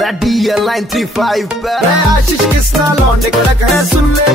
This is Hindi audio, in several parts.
Ready line three five Ashish Kisna लौंडे कड़क है, सुन ले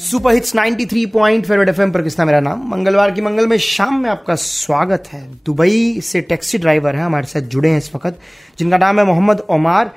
सुपर हिट्स 93 थ्री पॉइंट पर मेरा नाम? मंगलवार की मंगल में शाम में आपका स्वागत है। दुबई से टैक्सी ड्राइवर है, हमारे साथ जुड़े हैं इस वक्त, जिनका नाम है मोहम्मद ओमार।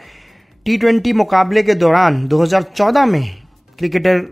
टी ट्वेंटी मुकाबले के दौरान 2014 में क्रिकेटर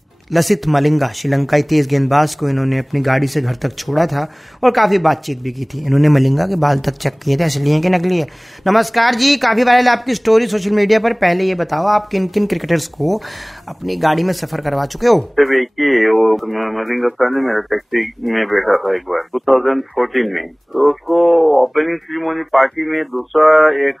लसित मलिंगा, श्रीलंकाई तेज गेंदबाज को इन्होंने अपनी गाड़ी से घर तक छोड़ा था और काफ़ी बातचीत भी की थी। इन्होंने मलिंगा के बाल तक चेक किए थे असली है कि नकली है। नमस्कार जी, काफ़ी वायरल आपकी स्टोरी सोशल मीडिया पर। पहले ये बताओ, आप किन किन क्रिकेटर्स को अपनी गाड़ी में सफ़र करवा चुके हो? वो मलिंगा ने मेरा टैक्सी में बैठा था एक बार 2014 में। तो उसको ओपनिंग सेरेमनी पार्टी में दूसरा एक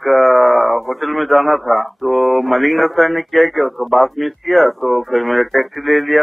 होटल में जाना था। तो मलिंगा सर ने क्या किया, उसको बात मिस किया तो फिर मेरा टैक्सी ले लिया।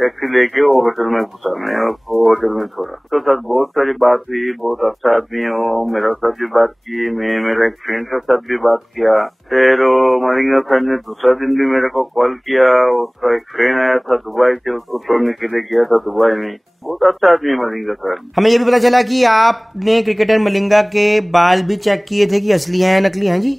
टैक्सी लेके वो होटल में घुसा मैं वो होटल में छोड़ा। तो साथ बहुत सारी बात हुई, बहुत अच्छा आदमी हो मेरा साथ भी बात की, मैं, मेरा एक फ्रेंड के साथ भी बात किया। फिर वो मरिंगा सर ने दूसरा दिन भी मेरे को कॉल किया, उसका एक फ्रेंड आया था, दुबई से, उसको छोड़ने के लिए गया था दुबई में। बहुत अच्छा आदमी है मलिंगा सर हमें ये भी पता चला कि आपने क्रिकेटर मलिंगा के बाल भी चेक किए थे कि असली हैं नकली हैं जी?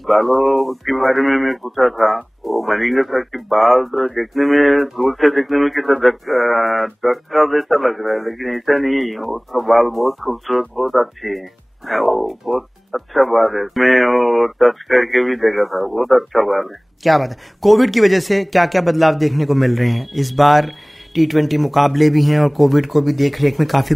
बालों के बारे में मैं पूछा था। वो मलिंगा सर की बाल देखने में दूर से देखने में कितना डक्का जैसा लग रहा है लेकिन ऐसा नहीं उसका बाल बहुत खूबसूरत बहुत अच्छे है। वो बहुत अच्छा बाल है। मैं वो टच करके भी देखा था। बहुत अच्छा बाल है। क्या बात है। कोविड की वजह से क्या क्या बदलाव देखने को मिल रहे हैं? इस बार टी ट्वेंटी मुकाबले भी हैं और कोविड को भी देख रेख में काफ़ी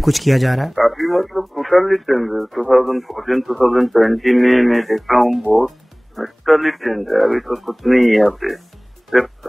कुछ किया जा रहा है। काफ़ी मतलब टोटली चेंज है। Two thousand fourteen two thousand twenty में मैं देखा हूँ बहुत टोटली चेंज है। अभी तो कुछ नहीं है यहाँ पे सिर्फ़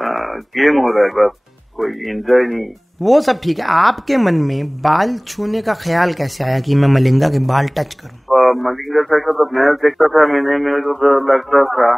गेम हो रहा है बस। कोई एंजॉय नहीं। वो सब ठीक है। आपके मन में बाल छूने का ख्याल कैसे आया कि मैं मलिंगा के बाल टच करूँ? मलिंगा सर का तो मैच देखता था मैंने मेरे को तो लगता था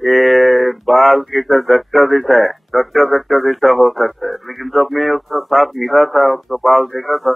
ये बाल कैसे धक्का देता है, धक्का धक्का देता हो सकता है। लेकिन जब मैं उसका साथ मिला था, उसका बाल देखा था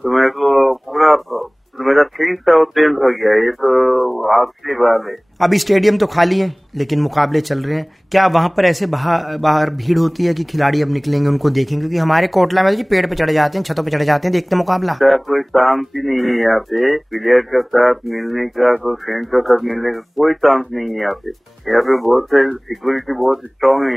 तो मेरे को पूरा तो मेरा थिंक था वो चेंज हो गया, ये तो आपसी बाल है। अभी स्टेडियम तो खाली है। लेकिन मुकाबले चल रहे हैं। क्या वहाँ पर ऐसे बाहर बाहर भीड़ होती है कि खिलाड़ी अब निकलेंगे उनको देखेंगे क्योंकि हमारे कोटला में तो जी पेड़ पे चढ़े जाते हैं छतों पे चढ़े जाते हैं देखते मुकाबला। कोई ही नहीं है यहाँ पे। प्लेयर का साथ मिलने का कोई फ्रेंड का साथ मिलने का कोई चांस नहीं है यहाँ पे। यहाँ पे बहुत सिक्योरिटी बहुत स्ट्रांग है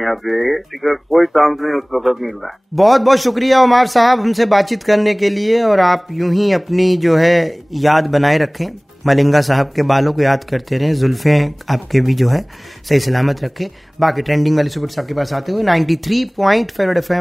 यहाँ पे। कोई चांस नहीं उसका साथ मिल रहा है। बहुत बहुत शुक्रिया उमार साहब हमसे बातचीत करने के लिए और आप यूँ ही अपनी जो है याद बनाए रखें। मलिंगा साहब के बालों को याद करते रहें, जुल्फे आपके भी जो है सही सलामत रखें। बाकी ट्रेंडिंग वाले सुपर आपके पास आते हुए 93 पॉइंट फेवरेट एफ़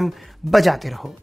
बजाते रहो।